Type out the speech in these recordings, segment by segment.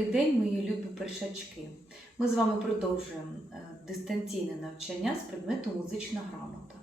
Добрий день, мої любі першачки. Ми з вами продовжуємо е, дистанційне навчання з предмету музична грамота.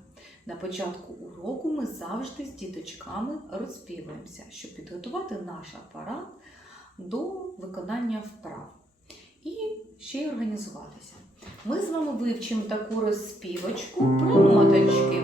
На початку уроку ми завжди з діточками розпівуємося, щоб підготувати наш апарат до виконання вправ і ще й організуватися. Ми з вами вивчимо таку розспівочку про ноточки.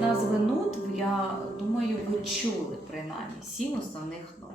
Назви нот, я думаю, ви чули принаймні сім основних нот.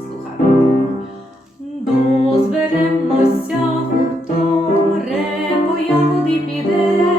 Слухаємо. До зберемося гуртом, ре ягоди підем,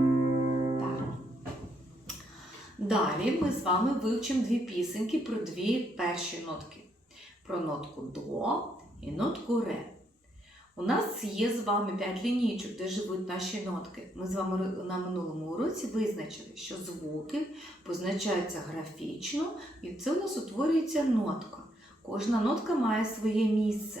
є з вами 5 лінійочок, де живуть наші нотки. Ми з вами на минулому уроці визначили, що звуки позначаються графічно, і це у нас утворюється нотка. Кожна нотка має своє місце.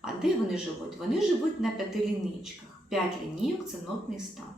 А де вони живуть? Вони живуть на п'яти лінійках. П'ять лінійок це нотний стан.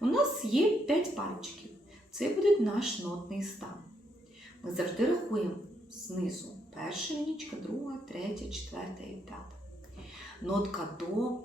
У нас є 5 пальчиків. Це буде наш нотний стан. Ми завжди рахуємо знизу. Перша лінічка, друга, третя, четверта і п'ята. Нотка до,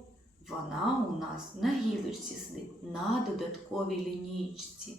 вона у нас на гілочці сидить, на додатковій лінійці.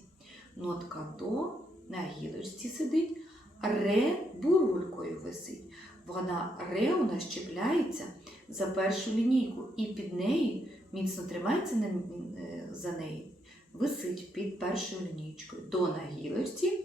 Нотка до на гілочці сидить, ре бурулькою висить. Вона ре у нас чіпляється за першу лінійку і під нею міцно тримається е, за неї висить під першою лінієчкою. До на гілочці,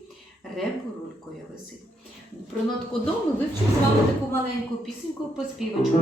ре бурулькою висить. Про нотку до ми вивчимо з вами таку маленьку пісеньку поспівочку.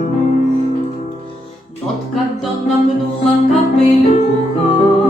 Нотка до напнула капелюха,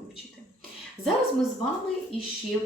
вивчити. Зараз ми з вами іще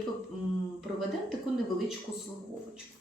проведемо таку невеличку слуховочку.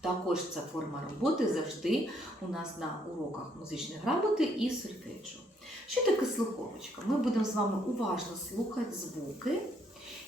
Також ця форма роботи завжди у нас на уроках музичної грамоти і сольфеджіо. Що таке слуховочка? Ми будемо з вами уважно слухати звуки,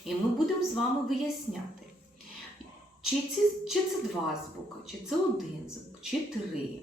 і ми будемо з вами виясняти, чи це, чи це два звуки, чи це один звук, чи три.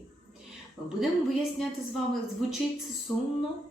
Ми будемо виясняти з вами, звучить це сумно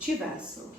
чи весело,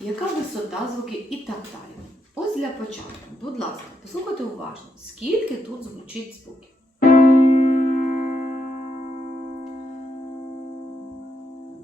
яка висота звуків і так далі. Ось для початку, будь ласка, послухайте уважно, скільки тут звучить звуків.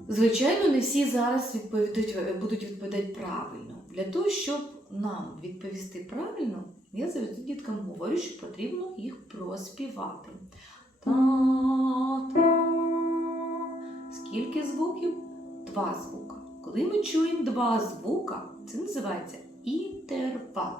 Звичайно, не всі зараз будуть відповідати правильно. Для того, щоб нам відповісти правильно, я завжди діткам говорю, що потрібно їх проспівати. Та-та. Скільки звуків? Два звука. Коли ми чуємо два звука, це називається інтервал.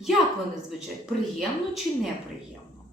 Як вони звучать? Приємно чи неприємно?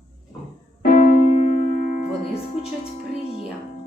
Вони звучать приємно.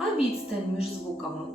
А відстань між звуками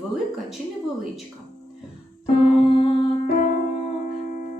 велика чи невеличка? Та-та,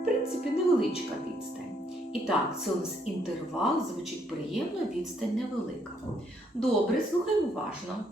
принципі, невеличка відстань. І так, це у нас інтервал, звучить приємно, відстань невелика. Добре, слухаємо уважно.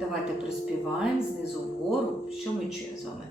Давайте приспіваємо знизу вгору, що ми чуємо з вами.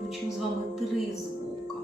Ми чуємо з вами три звука.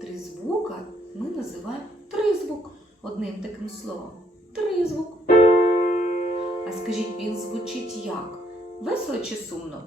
Три звука ми називаємо тризвук одним таким словом. Тризвук. А скажіть, він звучить як? Весело чи сумно?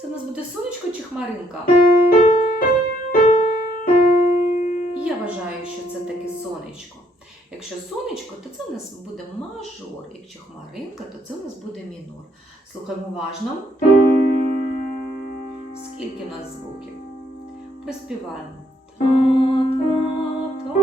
Це в нас буде сонечко чи хмаринка? Якщо сонечко, то це у нас буде мажор. Якщо хмаринка, то це у нас буде мінор. Слухаємо уважно. Скільки в нас звуків? Приспіваємо. Та-та-та.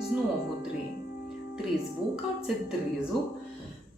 Знову три. Три звука це тризвук.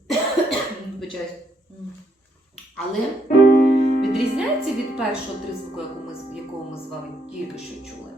Вибачаюсь. Але відрізняється від першого тризвуку, яку ми, з- якого ми з вами тільки що чули.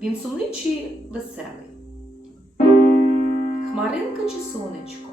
Він сумний чи веселий? Хмаринка чи сонечко?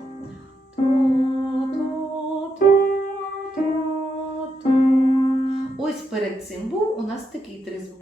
Ось перед цим був у нас такий тризвук,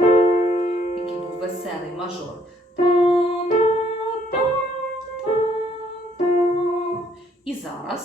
який був веселий мажор. І зараз.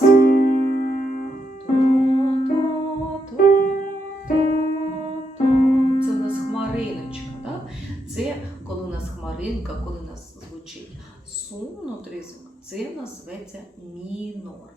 Це у нас хмариночка. Так? Це коли у нас хмаринка, коли у нас звучить сумно тризвук, це називається мінор.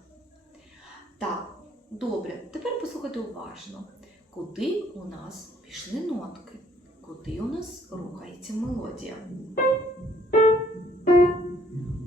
Так, добре, тепер послухайте уважно, куди у нас пішли нотки, куди у нас рухається мелодія.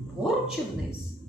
Вгору чи вниз?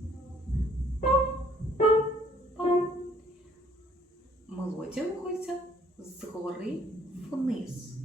Мелодія рухається згори вниз.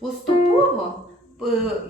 Поступово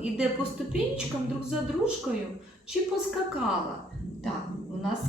йде по ступінчикам друг за дружкою чи поскакала? Так, нас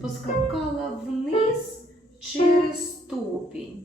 поскакала вниз через ступінь.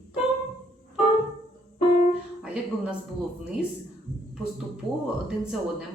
А якби в нас було вниз, поступово один за одним.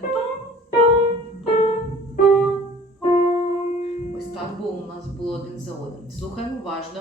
Ось так було у нас було один за одним. Слухаємо уважно.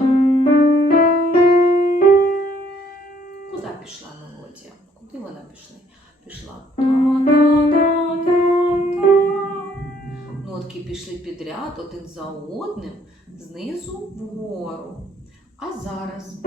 Куди пішла мелодія? Куди вона пішла? Пішла. Нотки пішли підряд один за одним, знизу вгору. А зараз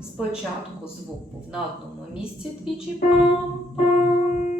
спочатку звук був на одному місці двічі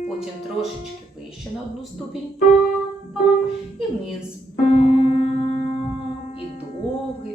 потім трошечки вище на одну ступінь і вниз пам,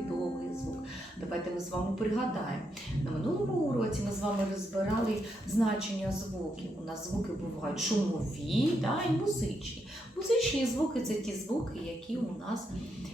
довгий-довгий звук. Давайте ми з вами пригадаємо. На минулому уроці ми з вами розбирали значення звуків. У нас звуки бувають шумові да, і музичні. Музичні звуки це ті звуки, які у нас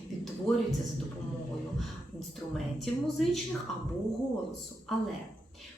відтворюються за допомогою інструментів музичних або голосу. Але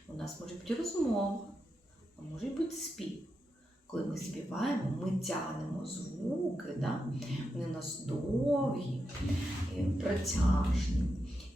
у нас може бути розмова, а може бути спів. Коли ми співаємо, ми тягнемо звуки, да? вони у нас довгі, протяжні.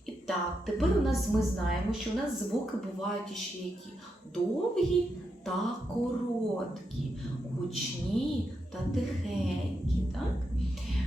І так, тепер у нас ми знаємо, що у нас звуки бувають іще які довгі та короткі, гучні та тихенькі. Так?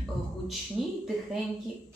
Гучні, тихенькі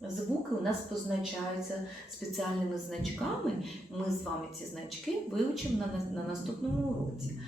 звуки у нас позначаються спеціальними значками. Ми з вами ці значки вивчимо на, нас- на наступному уроці.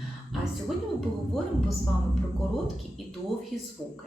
А сьогодні ми поговоримо з вами про короткі і довгі звуки.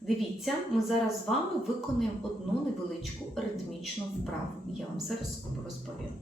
Дивіться, ми зараз з вами виконаємо одну невеличку ритмічну вправу. Я вам зараз розповім.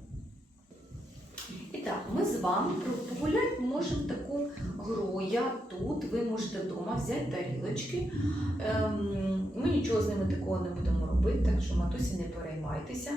Так, ми з вами погуляти можемо таку гру. Я тут, ви можете вдома взяти тарілочки. Ем, ми нічого з ними такого не будемо робити, так що матусі не переймайтеся.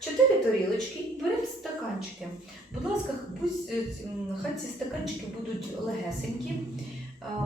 Чотири тарілочки беремо стаканчики. Будь ласка, пусть е, хай ці стаканчики будуть легесенькі. Е,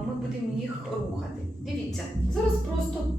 Ми будемо їх рухати. Дивіться, зараз просто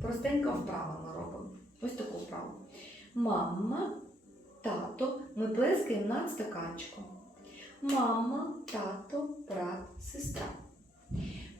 простенька вправа ми робимо. Ось таку вправу. Мама, тато, ми плескаємо над стаканчиком. Мама, тато, брат, сестра.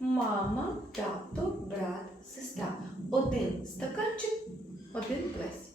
Мама, тато, брат, сестра. Один стаканчик, один плес.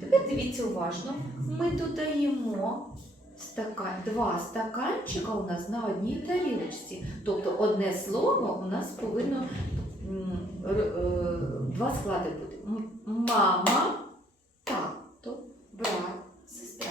Тепер дивіться уважно. Ми додаємо стакан, два стаканчика у нас на одній тарілочці. Тобто одне слово у нас повинно е, два склади бути. Мама, тато, брат, сестра.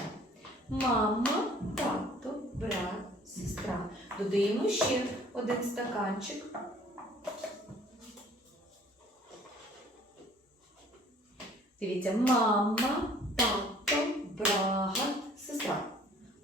Мама, тато, брат, сестра. Додаємо ще один стаканчик. Дивіться, мама, тато, брат, сестра.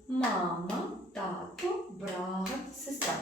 Мама, тато, брат, сестра.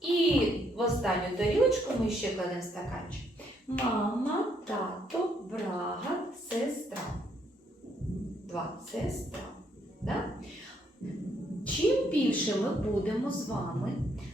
І в останню тарілочку ми ще кладемо стаканчик. Мама, тато, брат, сестра. Два сестра. Да? Чим більше ми будемо з вами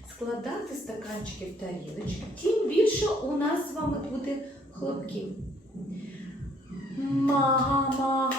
складати стаканчики в тарілочки, тим більше у нас з вами буде хлопків. Мама,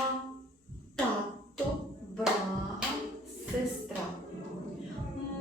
тато, брат, сестра.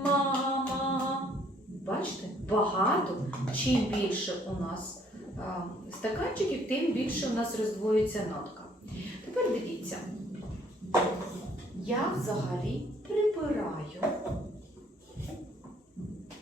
Мама. Бачите, багато. Чим більше у нас а, стаканчиків, тим більше у нас роздвоюється нотка. Тепер дивіться. Я взагалі прибираю.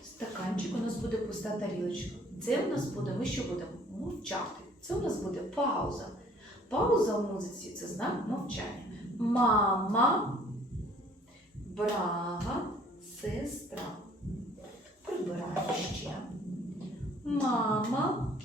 Стаканчик у нас буде пуста тарілочка. Це у нас буде, ми що будемо мовчати. Це у нас буде пауза. Пауза в музиці це знак мовчання. Мама, брат, сестра. Прибираю ще. Мама,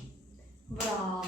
брат.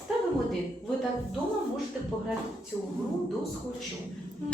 Ставимо один. Ви так вдома можете пограти цю гру до схочу.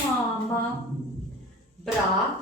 Мама, брат,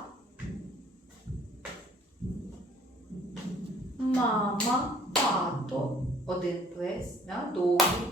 мама, тато. Один плес, да, довгий.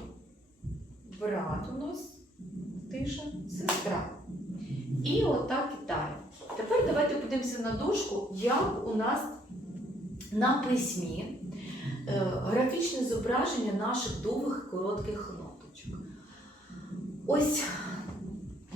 Брат у нас тиша, сестра. І отак і далі. Тепер давайте подивимося на дошку, як у нас на письмі графічне зображення наших довгих коротких ноточок. Ось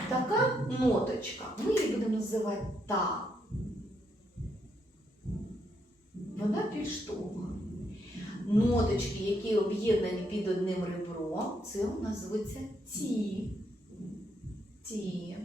така ноточка. Ми її будемо називати та. Вона більш довга. Ноточки, які об'єднані під одним ребром, це у нас звуться ті. Ті.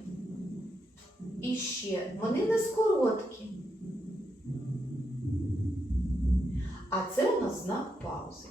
І ще вони не короткі. А це у нас знак паузи.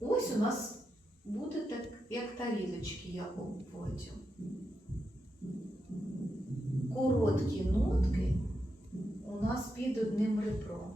Ось у нас буде так, як тарілочки я обводю. Короткі нотки у нас під одним ребром.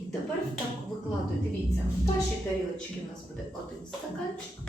І тепер так викладую. Дивіться, в першій тарілочці у нас буде один стаканчик,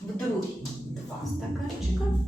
в другій два стаканчика.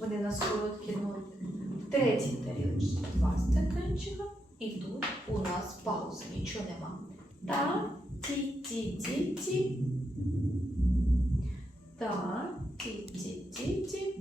Вони у нас короткі нотки. В третій тарілочці два стаканчика. Нічого нема. Та, ті, ті, ті, ті. Та, ті, ті, ті, ті.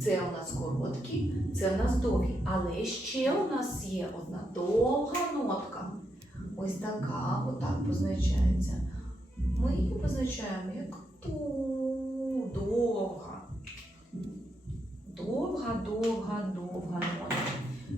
Це у нас короткі, це у нас довгі. Але ще у нас є одна довга нотка. Ось така, отак позначається. Ми її позначаємо як ту, довга. Довга, довга, довга нотка.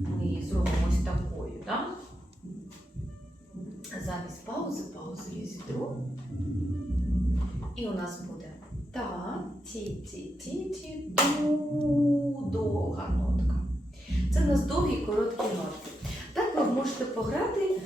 Ми її зробимо ось такою, так? Замість паузи, є відро. І у нас буде та, ті, ті, ті, ті, ду, довга нотка. Це у нас довгі короткі нотки. Так ви можете пограти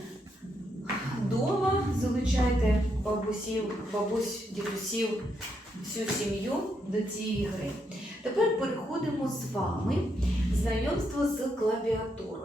вдома, залучайте бабусів, бабусь, дідусів, всю сім'ю до цієї гри. Тепер переходимо з вами знайомство з клавіатурою.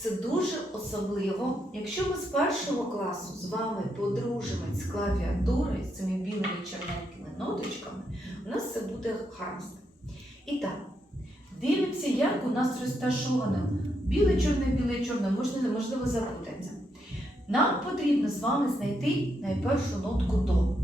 Це дуже особливо. Якщо ми з першого класу з вами подружимось з клавіатурою, з цими білими чорненькими ноточками, у нас все буде гаразд. І так, дивимося, як у нас розташовано біле, чорне, біле, чорне, можливо, можливо запутатися. Нам потрібно з вами знайти найпершу нотку до.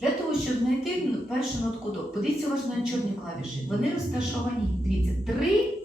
Для того, щоб знайти першу нотку до, подивіться уважно на чорні клавіші. Вони розташовані, дивіться, три,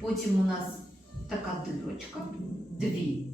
потім у нас така дирочка, дві,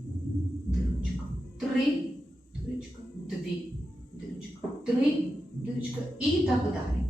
дирочка, три, дирочка, дві, дирочка, три, дирочка і так далі.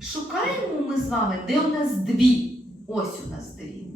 Шукаємо ми з вами, де у нас дві. Ось у нас дві.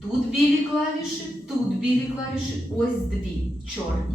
Тут білі клавіші, тут білі клавіші, ось дві чорні.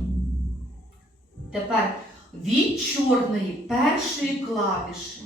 Тепер від чорної першої клавіші.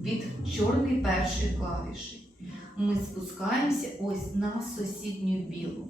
Від чорної першої клавіші. Ми спускаємося ось на сусідню білу.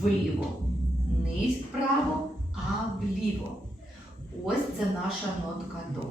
Вліво. Не вправо, а вліво. Ось це наша нотка до.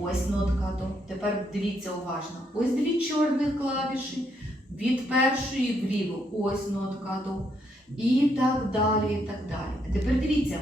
Ось нотка до. Тепер дивіться уважно. Ось дві чорних клавіші. Від першої вліво. Ось нотка до. І так далі, і так далі. А тепер дивіться,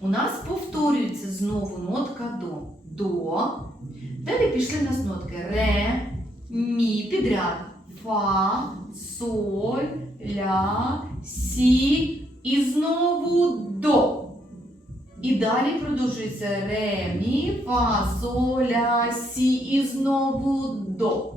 у нас повторюється знову нотка до. До. Далі пішли у нас нотки ре, мі, підряд. Фа, соль, ля, сі і знову до. І далі продовжується ре, мі, фа, соль, ля, сі і знову до.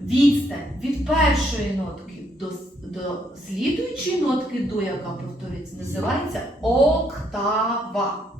Відстань від першої нотки до, до слідуючої нотки до, яка повторюється, називається октава.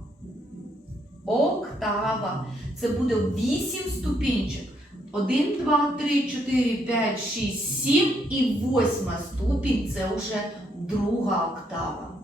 Октава. Це буде 8 ступінчик. 1, 2, 3, 4, 5, 6, 7 і восьма ступінь це вже друга октава.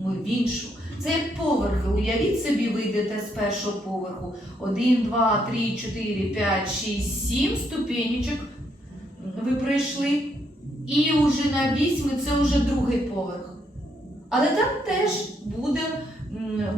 Ми в іншу. Це як поверхи. Уявіть собі, ви йдете з першого поверху. 1, 2, 3, 4, 5, 6, 7 ступінечок ви пройшли. І вже на вісьми це вже другий поверх. Але там теж буде,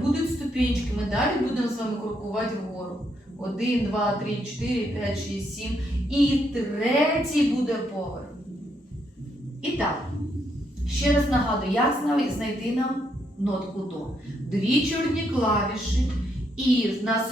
будуть ступенечки. Ми далі будемо з вами крокувати вгору. 1, 2, 3, 4, 5, 6, 7. І третій буде поверх. І так, ще раз нагадую, як зна- знайти нам нотку до. Дві чорні клавіші і на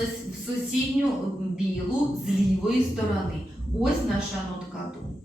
сусідню білу з лівої сторони. Ось наша нотка до.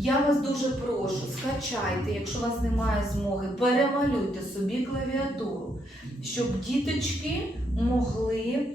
Я вас дуже прошу, скачайте, якщо у вас немає змоги, перемалюйте собі клавіатуру, щоб діточки могли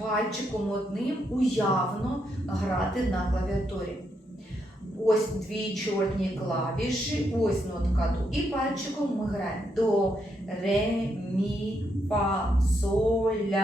пальчиком одним уявно грати на клавіатурі. Ось дві чорні клавіші, ось нотка до. І пальчиком ми граємо до, ре, мі, фа, соль,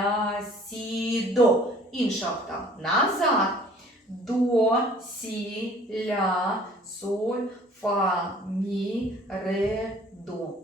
сі, до. Інша октава. Назад. До, сі, ля, соль, фа, мі, ре, до.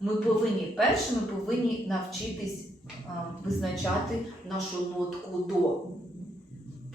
Ми повинні, перше, ми повинні навчитись а, визначати нашу нотку до.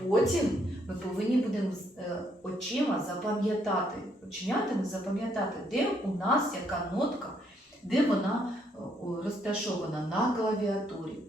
Потім ми повинні будемо е, очима запам'ятати, оченятами запам'ятати, де у нас яка нотка, де вона е, розташована на клавіатурі.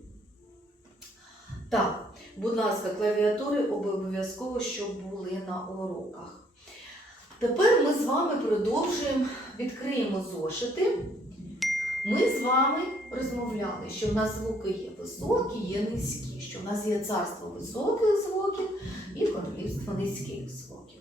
Так, будь ласка, клавіатури обов'язково, щоб були на уроках. Тепер ми з вами продовжуємо, відкриємо зошити. Ми з вами розмовляли, що в нас звуки є високі, є низькі, що в нас є царство високих звуків і королівство низьких звуків.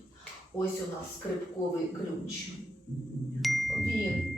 Ось у нас скрипковий ключ. Він.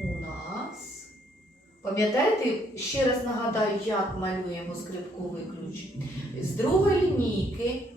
Пам'ятаєте, ще раз нагадаю, як малюємо скрипковий ключ. З другої лінійки.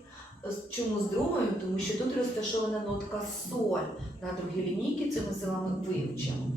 Чому з другою? Тому що тут розташована нотка соль. На другій лінійці це ми з вами вивчимо.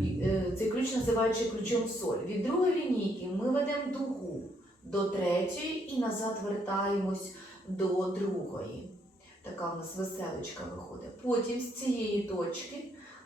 Е, Цей ключ називаючи ключом соль. Від другої лінійки ми ведемо дугу до третьої і назад вертаємось до другої. Така у нас веселочка виходить. Потім з цієї точки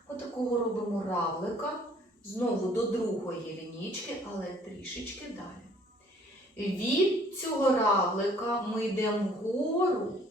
отакого робимо равлика знову до другої лінійки, але трішечки далі. Від цього равлика ми йдемо вгору.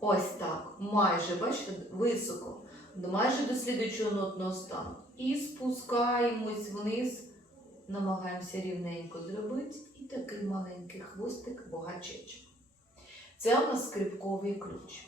Ось так, майже, бачите, високо, майже до слідуючого нотного стану. І спускаємось вниз, намагаємося рівненько зробити. І такий маленький хвостик богачечок. Це у нас скрипковий ключ.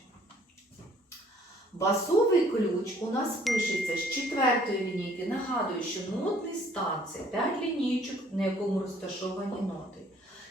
Басовий ключ у нас пишеться з четвертої лінійки. Нагадую, що нотний стан це 5 лінійочок, на якому розташовані ноти.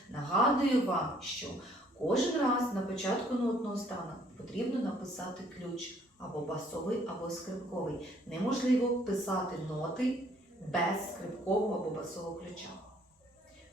Нагадую вам, що кожен раз на початку нотного стану потрібно написати ключ або басовий, або скрипковий. Неможливо писати ноти без скрипкового або басового ключа.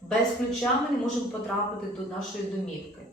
Без ключа ми не можемо потрапити до нашої домівки.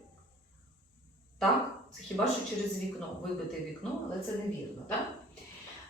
Так? Хіба що через вікно, вибити вікно, але це невірно, так?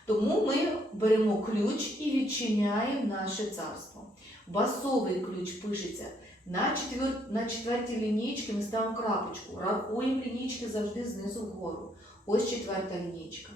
Тому ми беремо ключ і відчиняємо наше царство. Басовий ключ пишеться на, четвер... на четвертій лінійці ми ставимо крапочку. Рахуємо лінійки завжди знизу вгору. Ось четверта лінійка.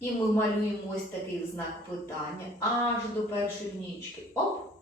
І ми малюємо ось такий знак питання аж до першої лінійки. Оп!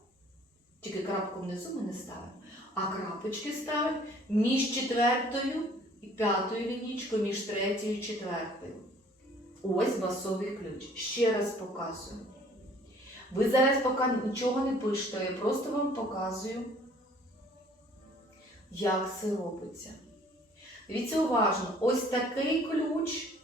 Тільки крапку внизу ми не ставимо. А крапочки ставимо між четвертою і п'ятою лінійкою, між третьою і четвертою. Ось басовий ключ. Ще раз показую. Ви зараз поки нічого не пишете, я просто вам показую, як це робиться. Дивіться уважно, ось такий ключ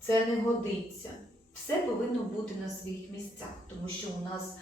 це не годиться. Все повинно бути на своїх місцях, тому що у нас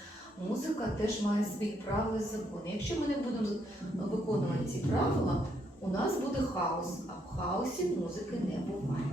музика теж має свої правила і закони. Якщо ми не будемо виконувати ці правила, у нас буде хаос, а в хаосі музики не буває.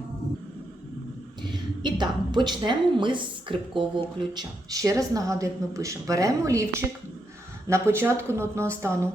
І так, почнемо ми з скрипкового ключа. Ще раз нагадую, як ми пишемо. Беремо олівчик на початку нотного стану,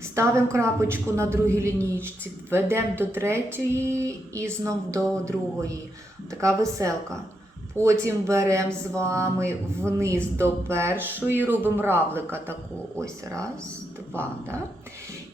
ставимо крапочку на другій лінійці, ведемо до третьої і знов до другої. Така веселка. Потім беремо з вами вниз до першої, робимо равлика таку. Ось раз, два. Да?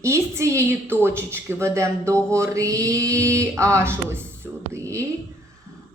І з цієї точечки ведемо догори, аж ось сюди.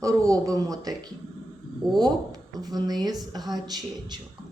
Робимо такі. Оп, вниз гачечок.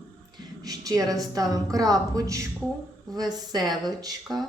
Ще раз ставимо крапочку, веселочка,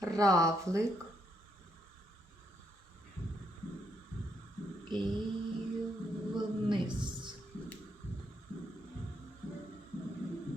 равлик. І вниз.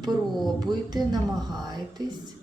Пробуйте, намагайтесь.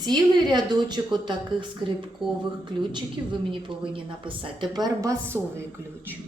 Цілий рядочок отаких скрипкових ключиків ви мені повинні написати. Тепер басовий ключ.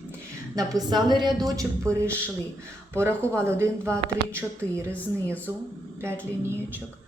Написали рядочок, перейшли. Порахували 1, 2, 3, 4 знизу, 5 лінієчок.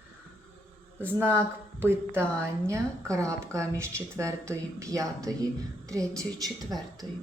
Знак питання, крапка між четвертою і п'ятою, третьою, четвертою.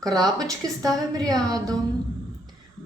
Крапочки ставимо рядом,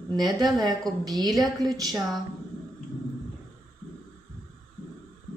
недалеко, біля ключа.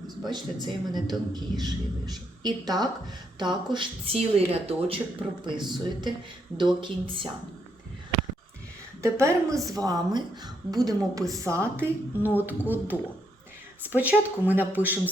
Ось Бачите, цей у мене тонкіший вийшов. І так, також цілий рядочок прописуєте до кінця. Тепер ми з вами будемо писати нотку до. Спочатку ми напишемо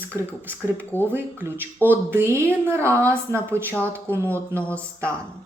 скрипковий ключ один раз на початку нотного стану.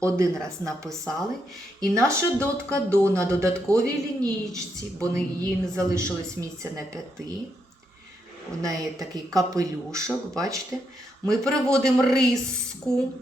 Один раз написали, і наша дотка до на додатковій лінійці, бо їй не залишилось місця на п'яти. У неї такий капелюшок, бачите? Ми переводимо риску,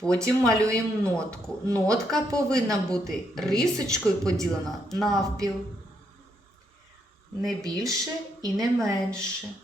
потім малюємо нотку. Нотка повинна бути рисочкою поділена навпіл. Не більше і не менше.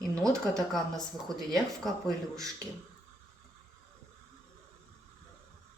І нотка така в нас виходить, як в капелюшки.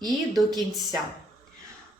І до кінця.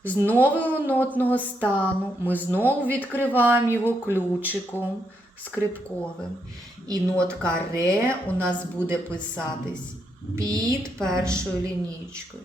З нового нотного стану ми знову відкриваємо його ключиком скрипковим. І нотка ре у нас буде писатись під першою лінійкою.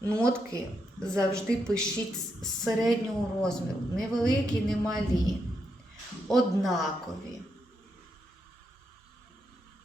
Нотки завжди пишіть з середнього розміру, не великі, не малі, однакові.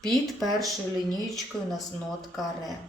Під першою лінійкою у нас нотка ре.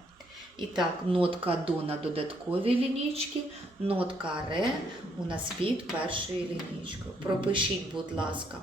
І так, нотка до на додатковій лінійці, нотка ре у нас під першою лінійкою. Пропишіть, будь ласка,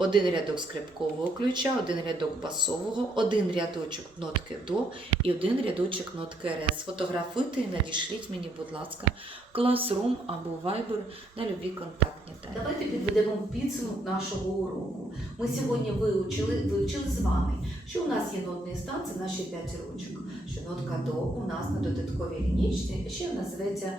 один рядок скрипкового ключа, один рядок басового, один рядочок нотки до і один рядочок нотки ре. Сфотографуйте і надішліть мені, будь ласка, Classroom або Viber на любі контактні теми. Давайте підведемо підсумок нашого уроку. Ми сьогодні вивчили, вивчили з вами, що у нас є нотний стан, це наші 5 ручок. Що нотка до у нас на додатковій лінійці ще називається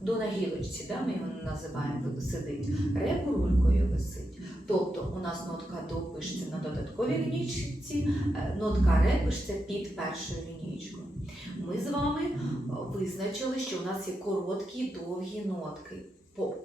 до на гілочці, да? ми його називаємо сидить. Ре курулькою висить. Тобто у нас нотка до пишеться на додатковій лінійці, е, нотка ре пишеться під першою лінійкою. Ми з вами е, визначили, що у нас є короткі і довгі нотки.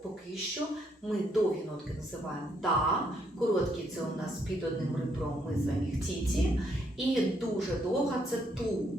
Поки що ми довгі нотки називаємо та, короткі це у нас під одним ребром, ми звемо їх тіті, і дуже довга це ту.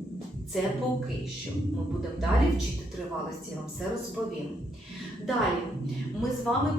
Це поки що. Ми будемо далі вчити тривалості, я вам все розповім. Далі ми з вами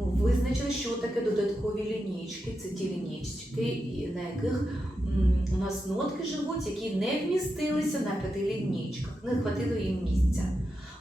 визначили, що таке додаткові лінійки. Це ті лінійки, на яких у нас нотки живуть, які не вмістилися на п'яти лінійках, не хватило їм місця.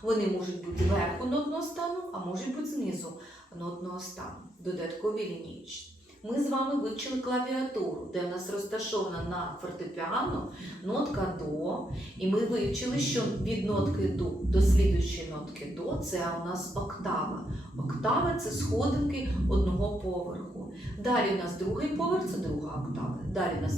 Вони можуть бути верху нотного стану, а можуть бути знизу нотного стану. Додаткові лінійки. Ми з вами вивчили клавіатуру, де в нас розташована на фортепіано нотка до. І ми вивчили, що від нотки до до слідуючої нотки до це у нас октава. Октава це сходинки одного поверху. Далі у нас другий поверх це друга октава. Далі у нас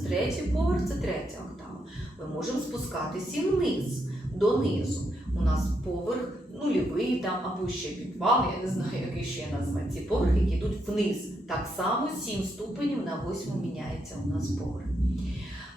третій поверх це третя октава. Ми можемо спускатися вниз, донизу. У нас поверх нульовий там або ще підвал, я не знаю, який ще назвати ці поверхи, які йдуть вниз. Так само 7 ступенів на восьму міняється у нас поверх.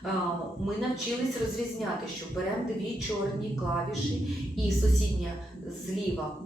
Е, Ми навчились розрізняти, що беремо дві чорні клавіші і сусідня зліва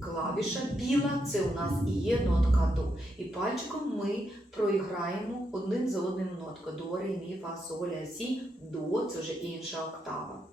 клавіша біла це у нас і є нотка до. І пальчиком ми проіграємо один за одним нотку. До, ре, мі, фа, соль, сі, до це вже інша октава.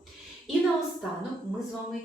І наостанок ми з вами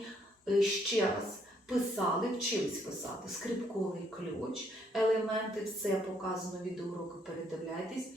ще раз писали, вчились писати скрипковий ключ, елементи, все показано від уроку, передивляйтесь.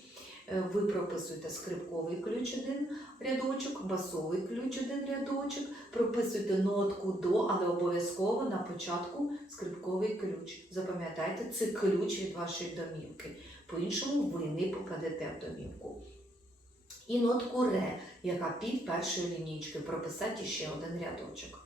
Е, Ви прописуєте скрипковий ключ один рядочок, басовий ключ один рядочок, прописуйте нотку до, але обов'язково на початку скрипковий ключ. Запам'ятайте, це ключ від вашої домівки. По-іншому ви не попадете в домівку. І нотку ре, яка під першою лінійкою. Прописати ще один рядочок.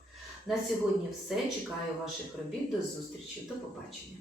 На сьогодні все. Чекаю ваших робіт. До зустрічі. До побачення.